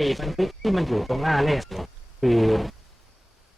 อ้บันทึกที่มันอยู่ตรงหน้าแรกเนี่ยคือ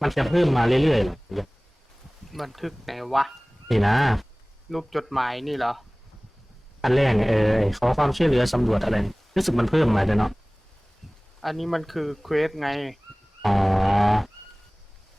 มันจะเพิ่มมาเรื่อยๆเหรอบันทึกไหนวะนี่นะ รูปจดหมายนี่เหรอ อันแรกเนี่ยเออไอ้ขอความช่วยเหลือสำรวจอะไรเนี่ยรู้สึกมันเพิ่มมาด้วยเนาะอันนี้มันคือเควสไงอ๋อ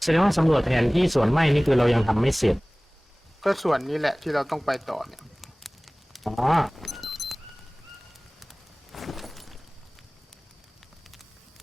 แสดงว่าสำรวจแผนที่สวนไม้นี่คือเรายังทำไม่เสร็จ ก็ส่วนนี้แหละที่เราต้องไปต่อเนี่ยอ๋อ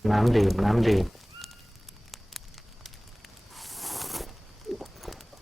น้ำดื่ม น้ำดื่ม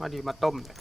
มาดีมาต้มเนี่ย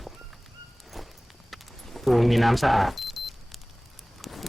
กูมีน้ำสะอาด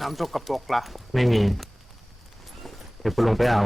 น้ำสกปรกล่ะไม่มี เดี๋ยวกูลงไปเอา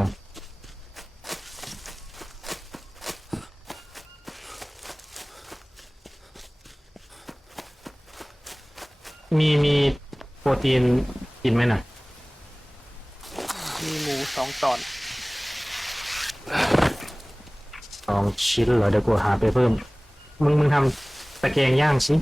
มีมีโปรตีนกินไหมน่ะ มีหมูสองตอน สอง ชิ้นเหรอเดี๋ยวกูหาไปเพิ่ม มึงมึงทำตะแกรงย่างสิ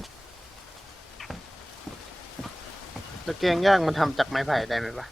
ตะแกรงย่างมันทำจากไม้ไผ่ได้ไหมวะ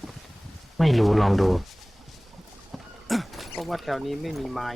ไม่รู้ลองดู เพราะว่าแถวนี้ไม่มีไม้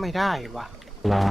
ไม่ได้วะรอ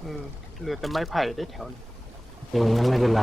เออเหลือแต่ไม้ไผ่ได้แถวนี้เองงั้นไม่เป็นไร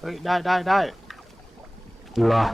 เฮ้ยได้ได้ได้รอ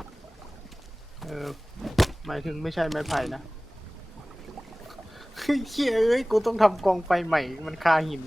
เออ หมายถึงไม่ใช่ไม้ไผ่นะเฮ้ยเหี้ยเอ้ย กูต้องทำกองไฟใหม่ มันคาหิน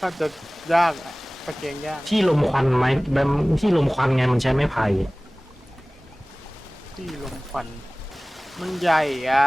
ถ้าจะยากอะตะเกียงยาก ที่ลมควันไหมแบบที่ลมควันไงมันใช้ไม้ไผ่ที่ลมควัน มันใหญ่อะ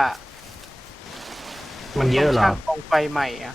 มันเยอะเหรอ ต้งช่างกองไฟใหม่อะ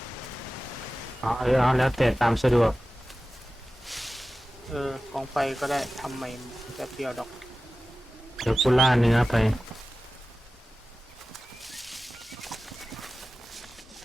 อ๋อเออเอาแล้วแต่ตามสะดวก เออกองไฟก็ได้ทำใหม่แป๊บเดียวดอก เดี๋ยวกูล่าเนื้อไป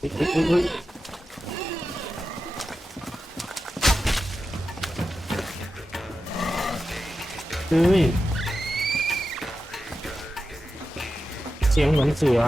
อุ๊ยอุ๊ยอุ๊ยอุ๊ยเฮ้ยเสียงเหมือนเสือ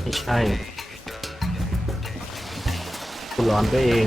ไม่ใช่กูหลอนไปเอง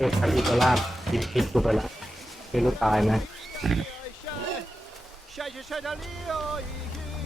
เออคันอิตาลาบกินพิษกูไปละไม่รู้ตายไหม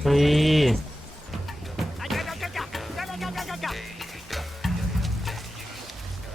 เฮ้ย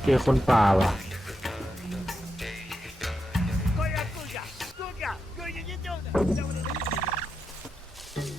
เจอคนป่าว่ะ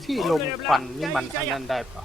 ที่ลมควันนี่มันอันนั้นได้ปะ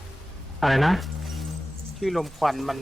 อะไรนะ ที่ลมควันมัน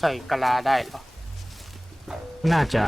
ใส่กะลาได้ปะ น่าจะ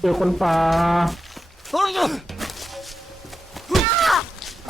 เจอคนป่าต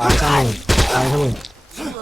ายซะมึงตายซะมึงโอ้โห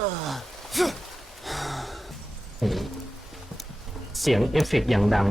เสียงเอฟเฟกต์อย่างดัง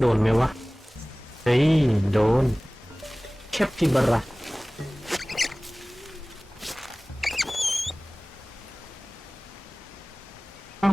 โดนไหมวะ เฮ้ย โดนแคปปิบาระเอ้า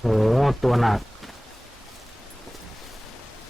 โห ตัวหนัก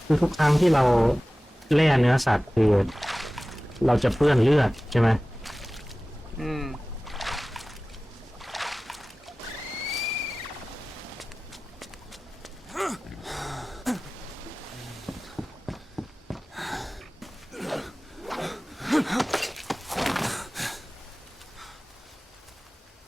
คือ ทุกครั้งที่เราแล่เนื้อสัตว์คือเราจะเปื้อนเลือดใช่ไหมอืม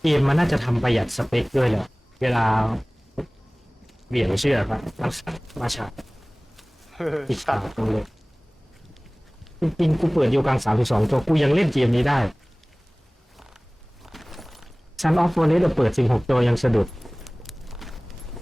เกมมันน่าจะทำประหยัดสเปคด้วยแหละเวลาเหวี่ยงเชือกอะมันมาฉาก เอออีกตัฉาดกหนึงเลยจริงๆกูเปิดโยกังสามสิบสองตัวกูยังเล่นเกมนี้ได้ซันออฟโฟเรสเปิดสิบหกตัวยังสะดุด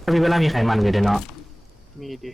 ถ้ามีเวลามีไขมันอยู่เดี๋ยวเนาะมีดิ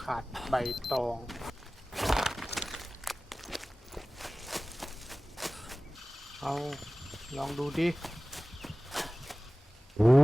ขาดใบตอง เอา ลองดูดิ อู้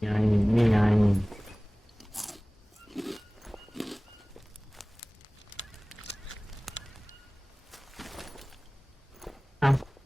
ไงนี่ไง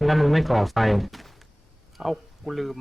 แล้วมึงไม่ก่อไฟ เอ้า กูลืม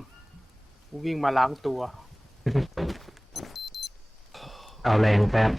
กูวิ่งมาล้างตัว เอาแรงแป๊บ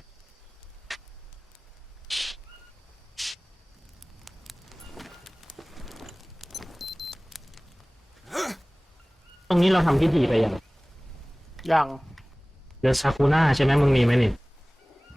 ตรงนี้เราทำพิธีไปยังยัง เดือซากุน่าใช่ไหมมึงมีไหมนี่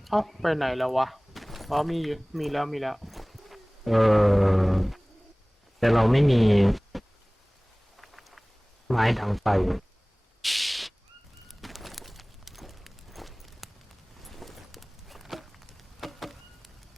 เอ้า ไปไหนแล้ววะ อ๋อมีอยู่มีแล้วมีแล้ว เออ แต่เราไม่มี ไม้ดังไฟ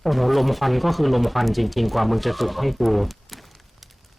โอ้โหลมควันก็คือลมควันจริง ๆ กว่ามึงจะจุดให้กู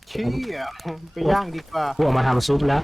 เชี่ยไปย่างดีกว่า กูเอามาทำซุปแล้ว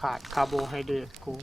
ขาดคาร์โบไฮเดรตกู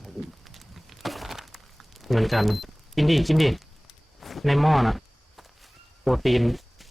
เหมือนกัน กินดิกินดิในหม้อน่ะโปรตีน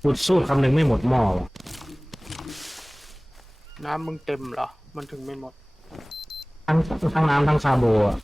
กูสูตรคำหนึ่งไม่หมดหม้อว่ะน้ำมึงเต็มเหรอ มันถึงไม่หมด ทั้งทั้งน้ำทั้งคาร์โบอะ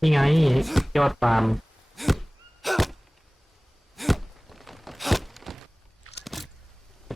นี่ไงยอดปาล์ม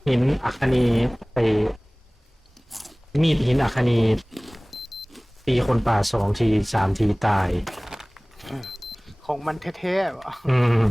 หินอัคนีไปมีดหินอัคนีตีคนป่าสองทีสามทีตาย ของมันแท้ๆวะอืม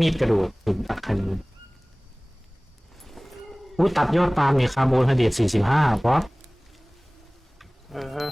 มีดกระดูกหินอัคนีอุ้ยตัดยอดปาล์มเนี่ยคาร์โบไฮเดรตสี่สิบห้าเพราะเออ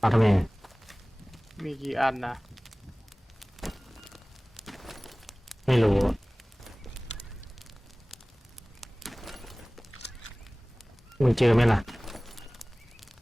ตัดทำไมมีกี่อันนะไม่รู้อะมึงเจอไหมล่ะ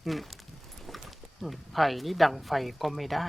อืมไผ่นี่ดังไฟก็ไม่ได้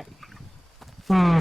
อืม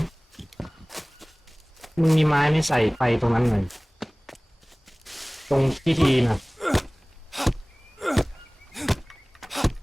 มึงมีไม้ไม่ใส่ไปตรงนั้นหน่อยตรงพิธีน่ะ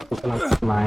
กูกำลังตัดไม้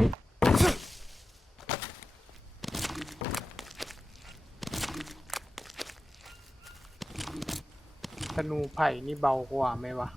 ธนูไผ่นี่เบากว่าไหมวะ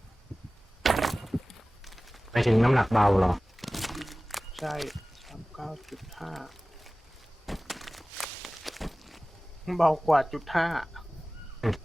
ไปถึงน้ำหนักเบาเหรอ ใช่สามเก้าจุดห้า เบากว่าจุดห้าอืม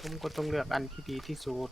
ผมก็ต้องเลือกอันที่ดีที่สุด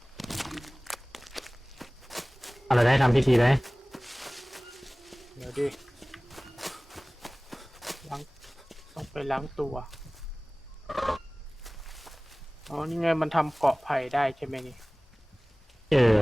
อะไรได้ทำพิธีได้เดี๋ยวดิล้างต้องไปล้างตัวอ๋อนี่ไงมันทำเกาะไผ่ได้ใช่ไหมนี่เจอ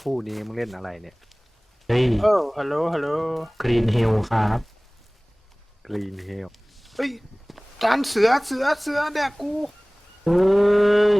คู่นี้มึงเล่นอะไรเนี่ยเฮ้ยเออฮัลโหลฮัลโหลกรีนฮิลครับ กรีนเฮลเฮ้ยจานเสือเสือเสือแดกกูเฮ้ย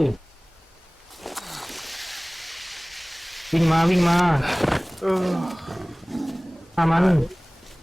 วิ่งมาวิ่งมาเออฆ่ามัน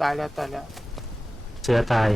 ตายแล้วตายแล้วเสือตาย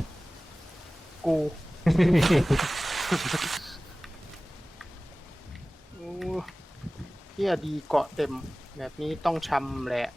กูโอ้เฮียดีเกาะเต็ม แบบนี้ต้องชำแหละ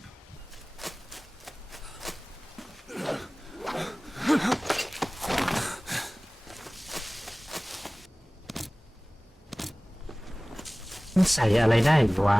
มันใส่อะไรได้หรือวะ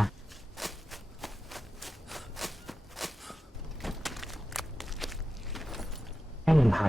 แค่มันไผ่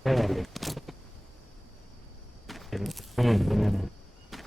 แค่เลยเห็นอืมอืม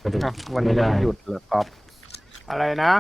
กระดูกอ้าววันนี้ไม่ได้วันหยุดเหรอก๊อฟอะไรนะ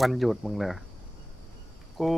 วันหยุดมึงเลยกู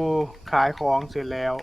ขายของเสร็จแล้ว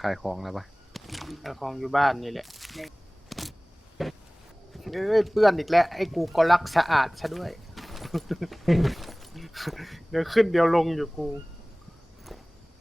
ขายของแล้วปะขายของอยู่บ้านนี่แหละ เอ้ยเปื้อนอีกแล้วไอ้กูก็รักสะอาดซะด้วย เดี๋ยวขึ้นเดี๋ยวลงอยู่กู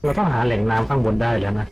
เราต้องหาแหล่งน้ำข้างบนได้แล้วนะ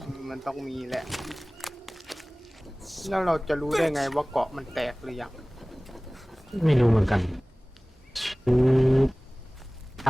อืมมันต้องมีแหละ แล้วเราจะรู้ได้ไงว่าเกาะมันแตกหรือยังไม่รู้เหมือนกันคือท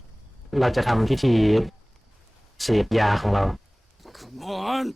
ำเราจะทำพิธีเสพยาของเรา Come on!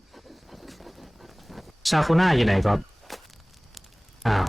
ชาคูน่าอยู่ไหนครับ อ้าว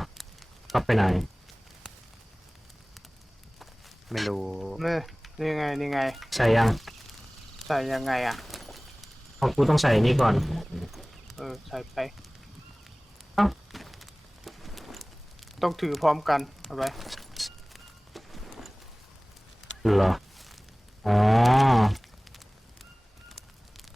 ก็ไปไหน ไม่รู้นี่นี่ไงนี่ไง ใส่ยังใส่ยังไงอะ เพราะกูต้องใส่นี่ก่อน เออใส่ไปเอ้า ต้องถือพร้อมกันเอาไปเหรอ อ๋อ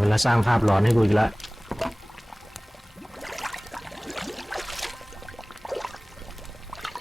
เวลาสร้างภาพหลอนให้กูอีกแล้ว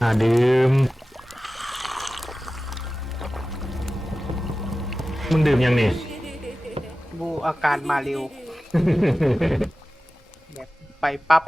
อ่าดื่ม มึงดื่มยังนี่ บูอาการมาเร็วแบบไปปั๊บ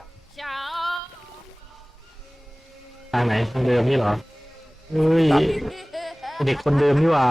ทางไหนทางเดิมนี่เหรอเฮ้ยเด็กคนเดิมนี่หว่า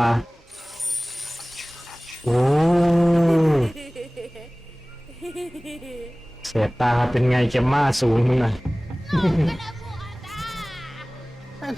โอ้เสียตาเป็นไงแกมมาสูงมึงน่ะเอ้ย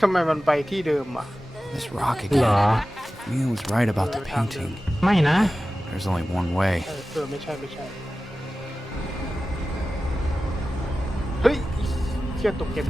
ทำไมมันไปที่เดิมอะ This rock เหร again. อ Neil was right about the painting. ไม่นะ There's only one way. เออเออไม่ใช่ไม่ใช่ เฮ้ยเชี่ยตกเก็บ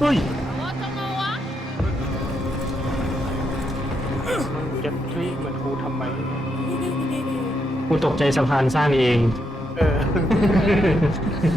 เฮ้ยมันจะเฮ้ยเหมือนกูทำไม กูตกใจสะพานสร้างเองเออ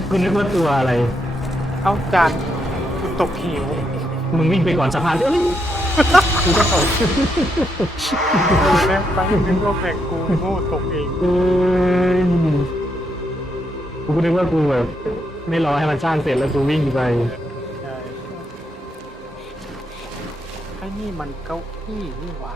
กูนึกว่าตัวอะไร เอาจานกูตกหิวมึงวิ่งไปก่อนสะพานเอ้ยกูก็ตกเออแม่งไปนึกว่าแบ่งกูโง่ตกเองเอ้ยกูก็นึกว่ากูแบบไม่รอให้มันสร้างเสร็จแล้วกูวิ่งไป ใช่ไอ้นี่มันเก้าอี้นี่หว่า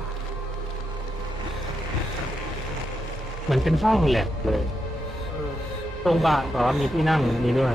เหมือนเป็นห้องแลบเลย เออ ตรงบาร์ก็มีที่นั่งนี้ด้วย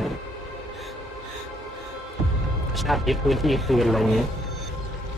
ชาติยึดพื้นที่คืนอะไรอย่างนี้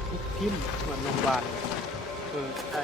ทุกทิ่มเหมือนโรงพยาบาลเออใช่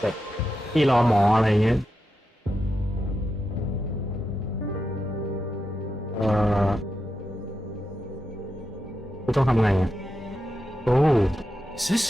แบบที่รอหมออะไรอย่างเงี้ยเออกูต้องทำไงอะโอ้ Is this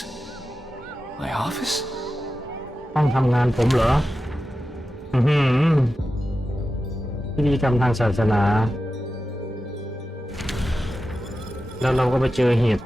my office? ต้องทำงานผมเหรอ อือหือ พิธีกรรมทางศาสนา แล้วเราก็ไปเจอเหตุ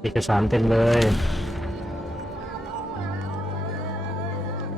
เอกสารเต็มเลย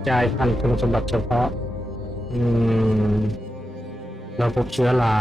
จ่ายพันธุ์คุณสมบัติเฉพาะ อืม เราพบเชื้อรา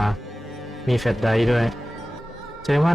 มีแฟลชไดรฟ์ด้วยแสดงว่า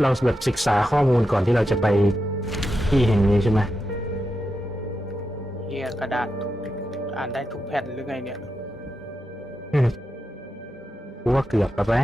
เราแบบศึกษาข้อมูลก่อนที่เราจะไปที่แห่งนี้ใช่ไหม ระดาษอ่านได้ทุกแผ่นหรือไงเนี่ยกูว่าเกือบแล้วไหม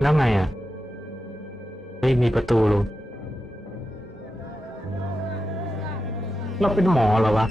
แล้วไงอะเฮ้ยมีประตูลงเราเป็นหมอเหรอวะ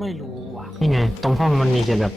ไม่รู้ว่ะ นี่ไง ตรงห้องมันมีแต่แบบ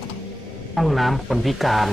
ห้องน้ำคนพิการ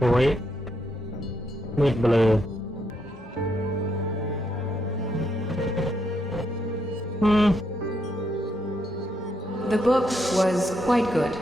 โอ้ยมืดเบลอ อืม The book was quite good.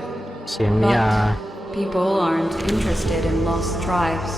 เสียงยา People aren't interested in lost tribes,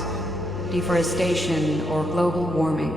deforestation, or global warming.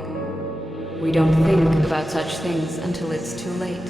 We don't think about such things until it's too late.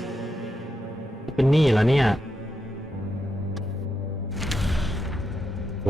เป็นหนี้เหรอเนี่ย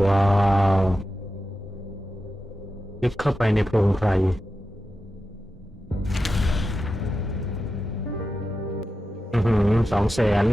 ว้าว ลึกเข้าไปในโพรงไพรอือหือสองแสน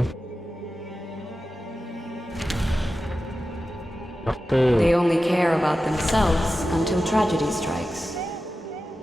ด็อกเตอร์ They only care about themselves until tragedy strikes.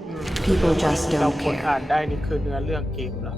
อืม People just ที่เรา don't กด care. อ่านได้นี่คือเนื้อเรื่องเกมเหรอ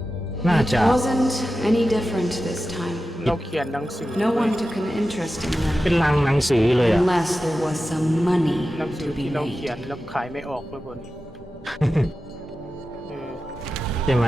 น่า It จะ wasn't any different this time. เราเขียนหนังสือ No one took an interest in เป็ them นลังหนังสือเลยอะ unless there was some money หนังสือ to be ที่เราเขียน made. แล้วขายไม่ออกเลยบนนี้เออใช่ไหม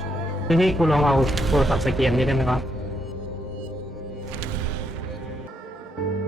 ใช่พี่พี่กูลองเอาโทรศัพท์สแกนนี่ได้ไหมครับ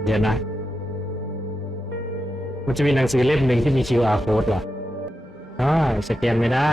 เดี๋ยวนะ มันจะมีหนังสือเล่มหนึ่งที่มี QR code ว่ะอ่าสแกนไม่ได้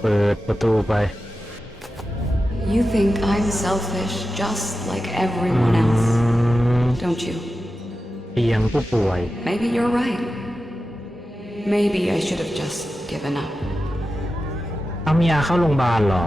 เปิดประตูไป You think I'm selfish just like everyone อื else, ม don't you? เตียงผู้ป่วย Maybe you're right. Maybe I should have just given up. เอามียาเข้าโรงพยาบาลเหรอ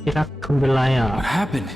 ที่รักคุณเป็นไรอะ What happened?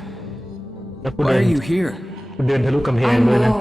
แล้วกู Why เดิน are you here? กูเดินทะลุกำแพง I ด้วยนะ know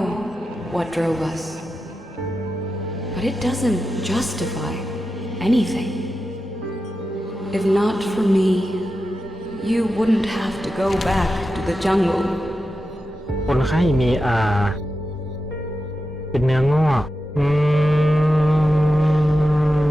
what drove us. But it doesn't justify anything. If not for me, you wouldn't have to go back to the jungle. คนไข้มีอ่า เป็นเนื้องอกอืม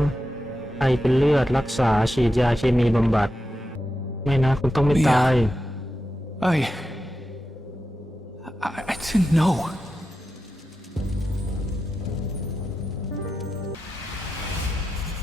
ไอเป็นเลือดรักษาฉีดยาเคมีบำบัด ไม่นะ คุณต้องไม่ Mia. ตาย I. I, I didn't know.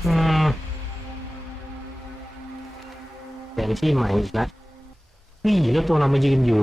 อืม ที่ใหม่อีกแล้วเฮ้ยแล้วตัวเรามายืนอยู่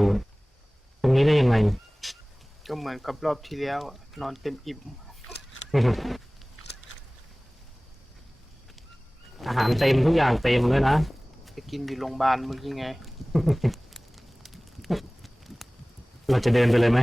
ตรงนี้ได้ยังไง ก็เหมือนกับรอบที่แล้วอะนอนเต็มอิ่ม อาหารเต็มทุกอย่างเต็มเลยนะไปกินอยู่โรงพยาบาลเมื่อกี้ไง เราจะเดินไปเลยไหม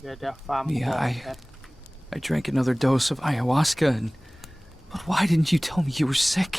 เดี๋ยวจะฟาร์ม Yeah, ของ I- แป๊บ I drank another dose of ayahuasca and. But why didn't you tell me you were sick?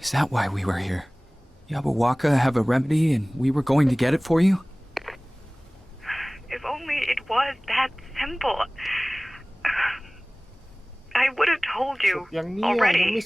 Is that why we were here? Yabawaka have a remedy and we were going to get it for you? If only it was that simple. I would have told you already.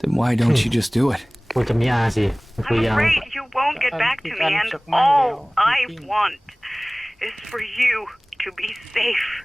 Then why don't you just do it? I'm afraid you won't get back to me and all I want is for you to be safe.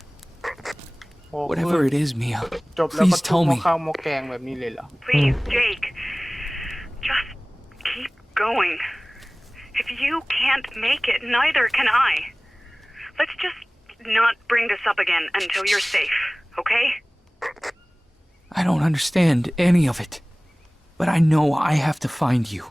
โอ้ Whatever it is, Mia. จบแล้วก็ Please ทุบ tell หม้อ me. ข้าวหม้อแกงแบบนี้เลยเหรอ Please, Jake, just keep going. If you can't make it, neither can I. Let's just not bring this up again until you're safe, okay? I don't understand any of it. But I know I have to find you.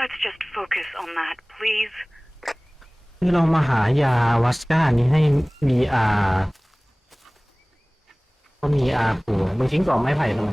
Let's just focus on that, please. คือเรามาหายาวัสก้านี้ให้มีอา ก็มีอาผูมึงทิ้งกรอบไม้ไผ่ทำไม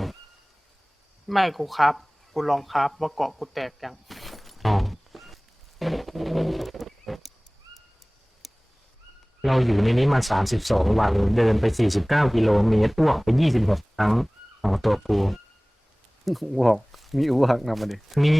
ไม่กูครับ กูลองครับ ว่าเกาะกูแตกยังอ๋อเราอยู่ในนี้มาสามสิบสองวัน เดินไปสี่สิบเก้ากิโลเมตรอ้วกไปยี่สิบหกครั้งของตัวกูอ้วกมีอ้วกนำมาดิ มี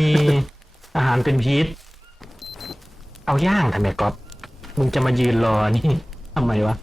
อาหารเป็นพิษ เอาย่างทำไมก๊อฟมึงจะมายืนรอนี่ทำไมวะ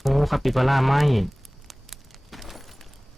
โอ้คาปิบาร่าไหม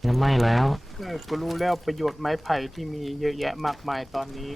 ยังไหม่แล้ว เออกูรู้แล้วประโยชน์ไม้ไผ่ที่มีเยอะแยะมากมายตอนนี้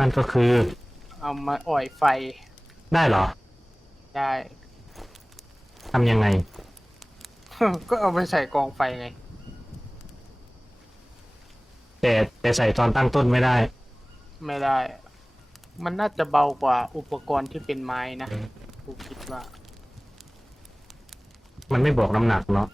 นั่นก็คือเอามาอ่อยไฟได้เหรอได้ทำยังไง ก็เอาไปใส่กองไฟไง แต่แต่ใส่ตอนตั้งต้นไม่ได้ ไม่ได้ มันน่าจะเบากว่าอุปกรณ์ที่เป็นไม้นะกูคิดว่า มันไม่บอกน้ำหนักเนาะ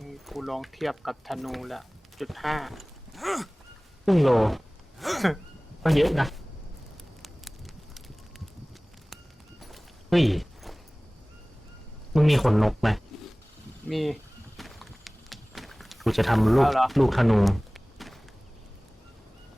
อืมกูลองเทียบกับธนูแล้วจุดห้าครึ่งโล ก็เยอะนะเฮ้ยมึงมีขนนกไหมมี กูจะทำลูกเอาเหรอ ลูกธนู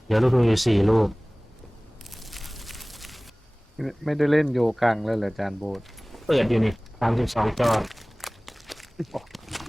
เดี๋ยวลูกธนูอยู่สี่ลูก ไม่ไม่ได้เล่นโยกังแล้วเหรอจานโบดเปิดอยู่นี่สามสิบสองจอ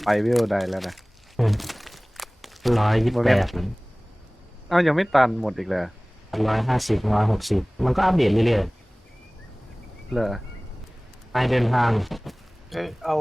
ไปเวลใดแล้วนะ ร้อยยี่สิบแปดเอ้ายังไม่ตันหมดอีกเลยร้อยห้าสิบร้อยหกสิบมันก็อัปเดตเรื่อยเหรอๆไปเดินทาง เอ้ยเอา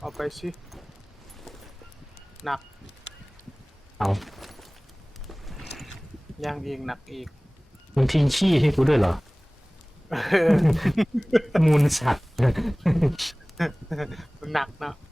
เอาไปสิ หนักเอา ย่างเองหนักอีก มึงทิ้งขี้ให้กูด้วยเหรอ มูลสัตว์ หนักนะไป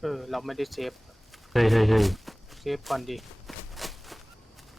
เออ เราไม่ได้เซฟ เฮ้ยเฮ้ยเฮ้ยเซฟก่อนดี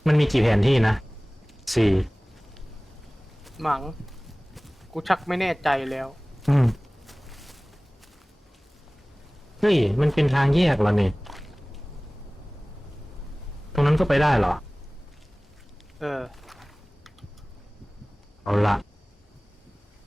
มันมีกี่แผนที่นะสี่หมัง กูชักไม่แน่ใจแล้ว อืมเฮ้ย มันเป็นทางแยกเหรอเนี่ยตรงนั้นก็ไปได้เหรอ เออ เอาละ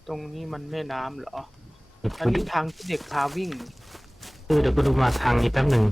ตรงนี้มันแม่น้ำเหรอเดี๋ยว อันกูนี้ทางที่เด็กพาวิ่งเออเดี๋ยวกูดูมาทางนี้แป๊บหนึ่ง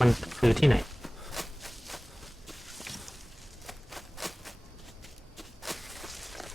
มันคือที่ไหน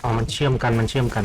อ๋อ มันเชื่อมกัน มันเชื่อมกัน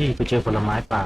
นี่กูเจอผลไม้ป่า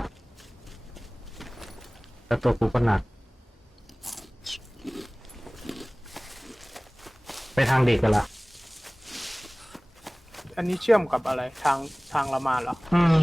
แล้วตัวกูก็หนัก ไปทางเด็กกันละ อันนี้เชื่อมกับอะไรทางทางละมาเหรอ อืม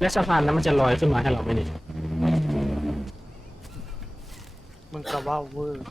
และสะพานนั้นมันจะลอยขึ้นมาให้เราไหมเนี่ยมึงก็ว่าเวอร์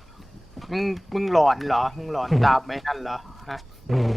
มึงมึงหลอนเหรอ มึงหลอนตามไอ้นั่นเหรอฮะอืม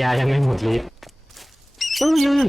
ยายังไม่หมดฤทธิ์เอ้ยยืน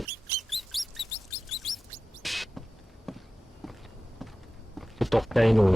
กูตกใจหนู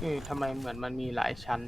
เออทำไมเหมือนมันมีหลายชั้น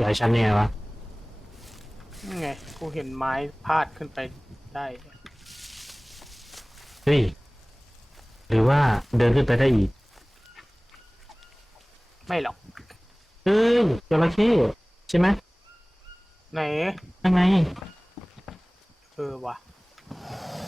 หลายชั้นยังไงวะนี่ไงกูเห็นไม้พาดขึ้นไปได้ เฮ้ยหรือว่าเดินขึ้นไปได้อีกไม่หรอกเอ้ยจระเข้ใช่ไหมไหนยังไงเออวะ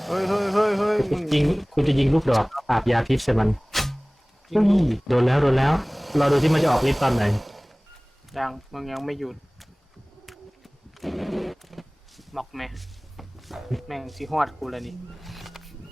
เฮ้ยเฮ้ยเฮ้ยเฮ้ยมึงยิงคุณจะยิงลูกดอกอาบยาพิษใส่มันยิเฮ้งยโดนแล้วโดนแล้ว เราดูที่มันจะออกฤทธิ์ตอนไหน ยังมึงยังไม่หยุดหมอกแม่แม่งสิฮอดกูแล้วนี่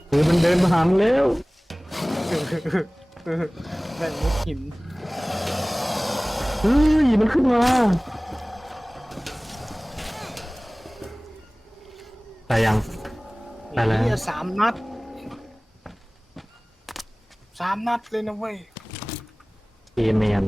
หรือมันเดินมาหามึงแล้วแม่งมุดหินเฮ้ยมันขึ้นมาตายยังไปแล้ว เหี้ยสามนัดสามนัดเลยนะเว้ย เอเมน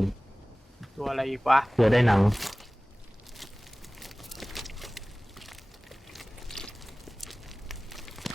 ตัวอะไรอีกวะเผื่อได้หนัง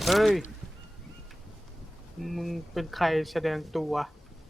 เฮ้ย มึงเป็นใครแสดงตัว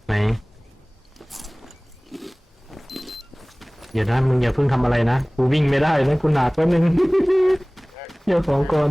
ไหนเดี๋ยวนะมึงอย่าเพิ่งทำอะไรนะ กูวิ่งไม่ได้นะกูหนักแป๊บนึง เดี๋ยวของก่อน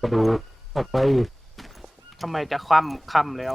กระดูกออกไปทำไมจะคว่ำค่ำแล้ว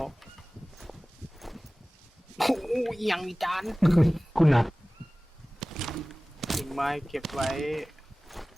โอ้โหเอียงอีจานกูหนักกิ่งไม้เก็บไว้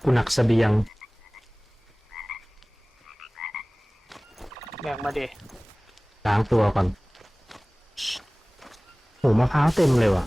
กูหนักเสบียง แบกมาเดะล้างตัวก่อนโหมะพร้าวเต็มเลยว่ะ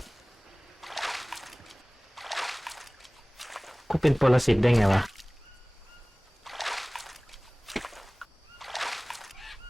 กูเป็นปรสิตได้ไงวะ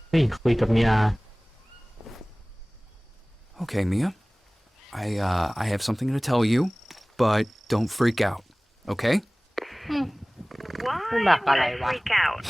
เฮ้ย คุยกับเมีย Okay, Mia. I uh I have something to tell you, but don't freak out. Okay? Why Wala ka, would I freak out?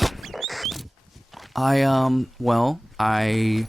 I um well, I